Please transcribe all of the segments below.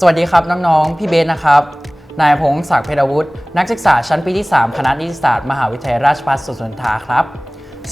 สวัสดีครับน้องๆ พี่เบสนะครับ นายพงศักดิ์เพชรวุฒินักศึกษาชั้นปีที่ 3 คณะนิติศาสตร์ มหาวิทยาลัยราชภัฏสุนทราครับ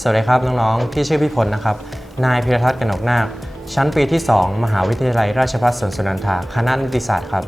สวัสดีครับน้องๆ พี่ชื่อพี่พลนะครับ นายพิรทัศน์กนกนาค ชั้นปีที่ 2 มหาวิทยาลัยราชภัฏสวนสุนันทา คณะนิติศาสตร์ครับ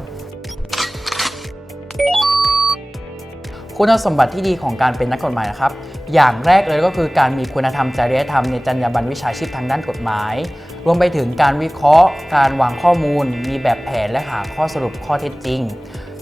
คุณสมบัติที่ดีของการเป็นนักกฎหมายนะครับ อย่างแรกเลยก็คือการมีคุณธรรมจริยธรรมในจรรยาบรรณวิชาชีพทางด้านกฎหมายร วมไปถึงการวิเคราะห์ การวางข้อมูล มีแบบแผนและหาข้อสรุปข้อเท็จจริง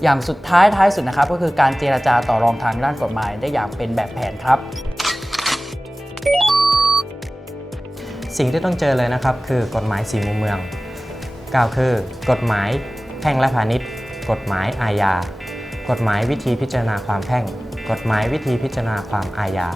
อย่างสุดท้ายท้ายสุดนะครับก็คือการเจรจาต่อรองทางด้านกฎหมาย ได้อย่างเป็นแบบแผนครับ สิ่งที่ต้องเจอเลยนะครับ คือกฎหมายสี่มุมเมืองกล่าวคือกฎหมายแพ่งและพาณิชย์ กฎหมายอาญา กฎหมายวิธีพิจารณาความแพ่ง กฎหมายวิธีพิจารณาความอาญา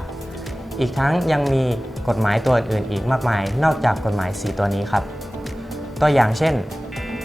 อีกทั้งยังมีกฎหมายตัวอื่นอีกมากมาย นอกจากกฎหมาย 4 ตัวนี้ครับ ตัวอย่างเช่น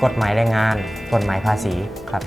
กฎหมายแรงงาน กฎหมายภาษีครับ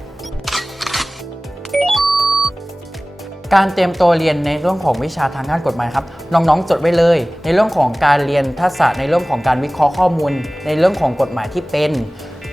การเตรียมตัวเรียนในเรื่องของวิชาทางด้านกฎหมายครับน้องๆจดไว้เลย ในเรื่องของการเรียนทักษะในเรื่องของการวิเคราะห์ข้อมูล ในเรื่องของกฎหมายที่เป็น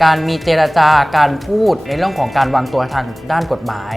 การมีเจรจาการพูดในเรื่องของการวางตัวทางด้านกฎหมาย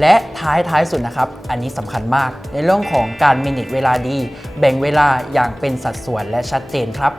และท้ายท้ายสุดนะครับ อันนี้สำคัญมาก ในเรื่องของการมินิทเวลาดี แบ่งเวลาอย่างเป็นสัดส่วนและชัดเจนครับ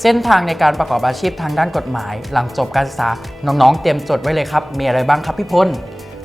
เส้นทางในการประกอบอาชีพทางด้านกฎหมาย หลังจบการศึกษาน้องๆ เตรียมจดไว้เลยครับ มีอะไรบ้างครับพี่พล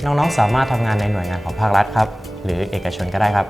น้องๆ สามารถทำงานในหน่วยงานของภาครัฐครับ หรือเอกชนก็ได้ครับ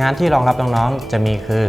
งานที่รองรับน้องๆจะมีคือ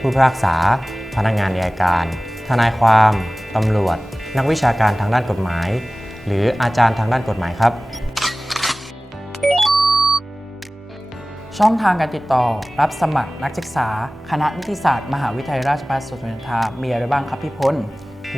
ผู้พิพากษา พนักงานอัยการ ทนายความ ตำรวจ นักวิชาการทางด้านกฎหมาย หรืออาจารย์ทางด้านกฎหมายครับ ช่องทางการติดต่อรับสมัครนักศึกษา คณะนิติศาสตร์ มหาวิทยาลัยราชภัฏสวนสุนันทามีอะไรบ้างครับพี่พล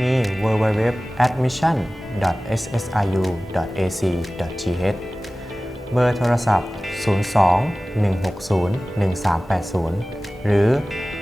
มี www.admission.ssiu.ac.th เบอร์โทรศัพท์ 02-160-1380 หรือ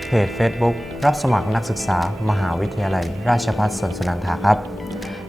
เพจ Facebook รับสมัครนักศึกษามหาวิทยาลัย ราชภัฏสวนสุนันทาครับ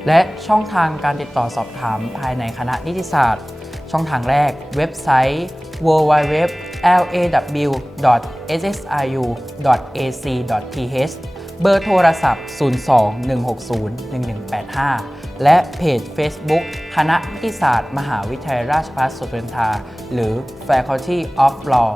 และช่องทางการติดต่อสอบถามภายในคณะนิติศาสตร์ ช่องทางแรกเว็บไซต์ www.law.ssiu.ac.th เบอร์โทรศัพท์ 02-160-1185 และเพจ Facebook คณะนิติศาสตร์ มหาวิทยาลัยราชภัฏสวนสุนันทาหรือ Faculty of Law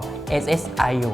SSIU